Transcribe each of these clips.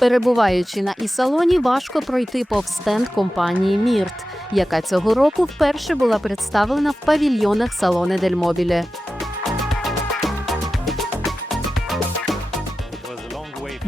Перебуваючи на і-салоні, важко пройти повз стенд компанії Мірт, яка цього року вперше була представлена в павільйонах салони Дель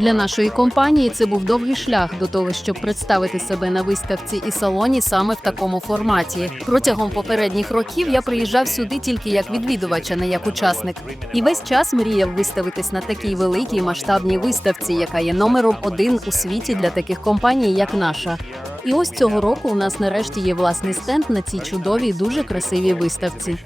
Для нашої компанії це був довгий шлях до того, щоб представити себе на виставці і салоні саме в такому форматі. Протягом попередніх років я приїжджав сюди тільки як відвідувач, а не як учасник. І весь час мріяв виставитись на такій великій масштабній виставці, яка є номером один у світі для таких компаній, як наша. І ось цього року у нас нарешті є власний стенд на цій чудовій, дуже красивій виставці.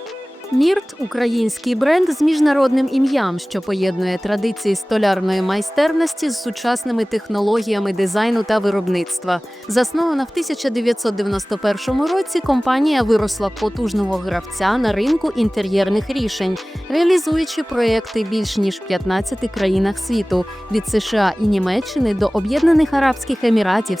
Мірт український бренд з міжнародним ім'ям, що поєднує традиції столярної майстерності з сучасними технологіями дизайну та виробництва. Заснована в 1991 році, компанія виросла потужного гравця на ринку інтер'єрних рішень, реалізуючи проекти більш ніж в 15 країнах світу від США і Німеччини до Об'єднаних Арабських Еміратів,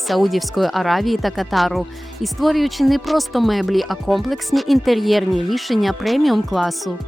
Саудівської Аравії та Катару, і створюючи не просто меблі, а комплексні інтер'єрні рішення преміум класу.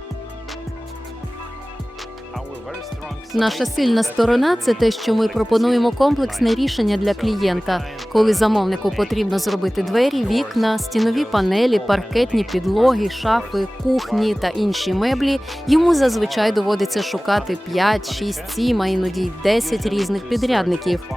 Наша сильна сторона це те, що ми пропонуємо комплексне рішення для клієнта, коли замовнику потрібно зробити двері, вікна, стінові панелі, паркетні підлоги, шафи, кухні та інші меблі. Йому зазвичай доводиться шукати 5, 6, 7, а іноді й 10 різних підрядників.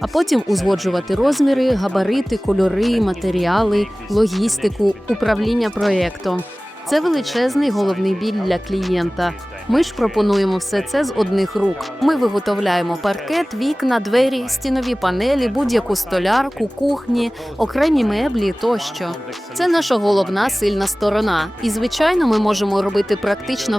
А потім узгоджувати розміри, габарити, кольори, матеріали, логістику, управління проєктом. Це величезний головний біль для клієнта. Ми ж пропонуємо все це з одних рук. Ми виготовляємо паркет, вікна, двері, стінові панелі, будь-яку столярку, кухні, окремі меблі тощо. Це наша головна сильна сторона. І звичайно, ми можемо робити практично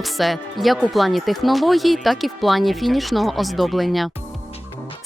все, як у плані технологій, так і в плані фінішного оздоблення.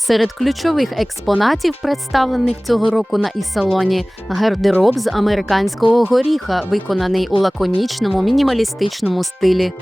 Серед ключових експонатів, представлених цього року на і-салоні, гардероб з американського горіха, виконаний у лаконічному мінімалістичному стилі.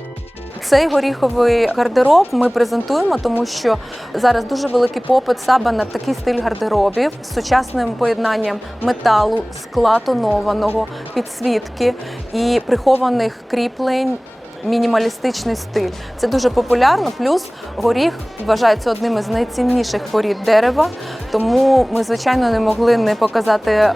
Цей горіховий гардероб ми презентуємо, тому що зараз дуже великий попит саме на такий стиль гардеробів з сучасним поєднанням металу, скла тонованого, підсвітки і прихованих кріплень. Мінімалістичний стиль це дуже популярно. Плюс горіх вважається одним із найцінніших порід дерева, тому ми звичайно не могли не показати е,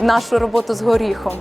нашу роботу з горіхом.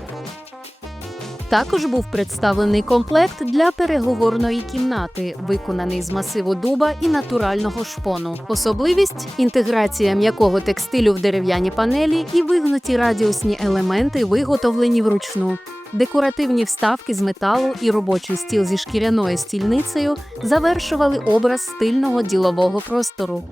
Також був представлений комплект для переговорної кімнати, виконаний з масиву дуба і натурального шпону. Особливість інтеграція м'якого текстилю в дерев'яні панелі і вигнуті радіусні елементи, виготовлені вручну. Декоративні вставки з металу і робочий стіл зі шкіряною стільницею завершували образ стильного ділового простору.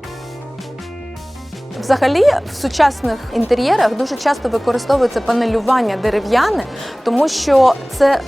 Взагалі, в сучасних інтер'єрах дуже часто використовується панелювання дерев'яне, тому що це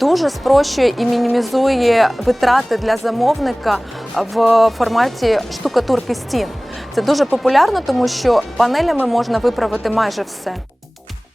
дуже спрощує і мінімізує витрати для замовника в форматі штукатурки стін. Це дуже популярно, тому що панелями можна виправити майже все.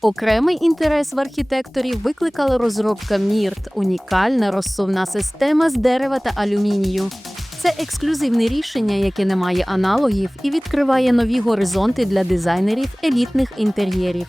Окремий інтерес в архітекторів викликала розробка Мірт унікальна розсувна система з дерева та алюмінію. Це ексклюзивне рішення, яке не має аналогів і відкриває нові горизонти для дизайнерів елітних інтер'єрів.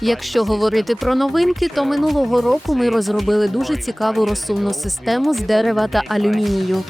Якщо говорити про новинки, то минулого року ми розробили дуже цікаву розсувну систему з дерева та алюмінію.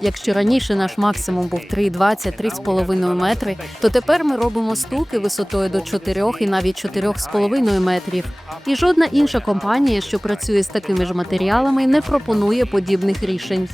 Якщо раніше наш максимум був 3,20-3,5 метри, то тепер ми робимо стулки висотою до 4 і навіть 4,5 метрів. І жодна інша компанія, що працює з такими ж матеріалами, не пропонує подібних рішень.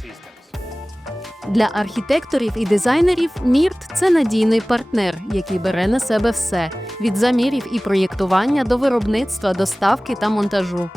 Для архітекторів і дизайнерів Мірт це надійний партнер, який бере на себе все від замірів і проєктування до виробництва, доставки та монтажу.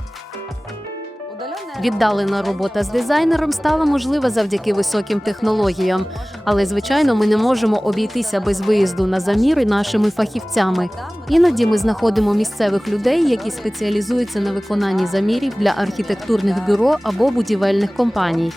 Віддалена робота з дизайнером стала можлива завдяки високим технологіям, але звичайно ми не можемо обійтися без виїзду на заміри нашими фахівцями. Іноді ми знаходимо місцевих людей, які спеціалізуються на виконанні замірів для архітектурних бюро або будівельних компаній.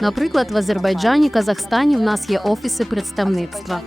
Наприклад, в Азербайджані, Казахстані в нас є офіси представництва.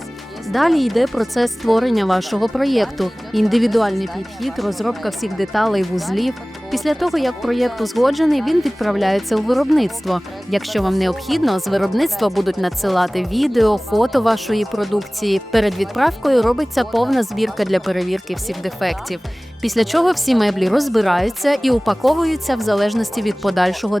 Далі йде процес створення вашого проєкту, індивідуальний підхід, розробка всіх деталей вузлів. Після того, як проєкт узгоджений, він відправляється у виробництво. Якщо вам необхідно, з виробництва будуть надсилати відео, фото вашої продукції. Перед відправкою робиться повна збірка для перевірки всіх дефектів. Після чого всі меблі розбираються і упаковуються в залежності від подальшого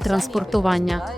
транспортування.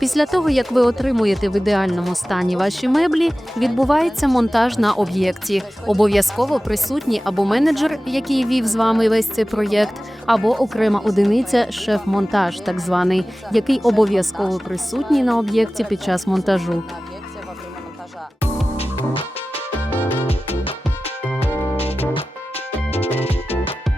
Після того, як ви отримуєте в ідеальному стані ваші меблі, відбувається монтаж на об'єкті. Обов'язково присутні або менеджер, який вів з вами весь цей проєкт, або окрема одиниця шеф-монтаж, так званий, який обов'язково присутній на об'єкті під час монтажу.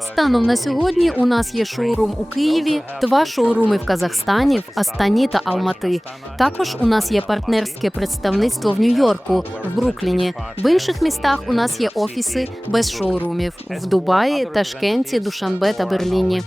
Станом на сьогодні у нас є шоурум у Києві, два шоуруми в Казахстані, в Астані та Алмати. Також у нас є партнерське представництво в Нью-Йорку, в Брукліні. В інших містах у нас є офіси без шоурумів в Дубаї, Ташкенті, Душанбе та Берліні.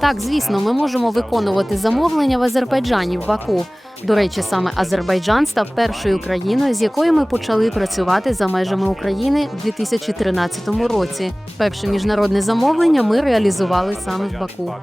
Так, звісно, ми можемо виконувати замовлення в Азербайджані в Баку. До речі, саме Азербайджан став першою країною, з якою ми почали працювати за межами України в 2013 році. Перше міжнародне замовлення ми реалізували саме в Баку.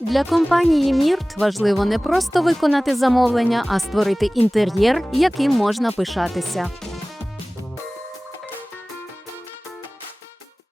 Для компанії Мірт важливо не просто виконати замовлення, а створити інтер'єр, яким можна пишатися.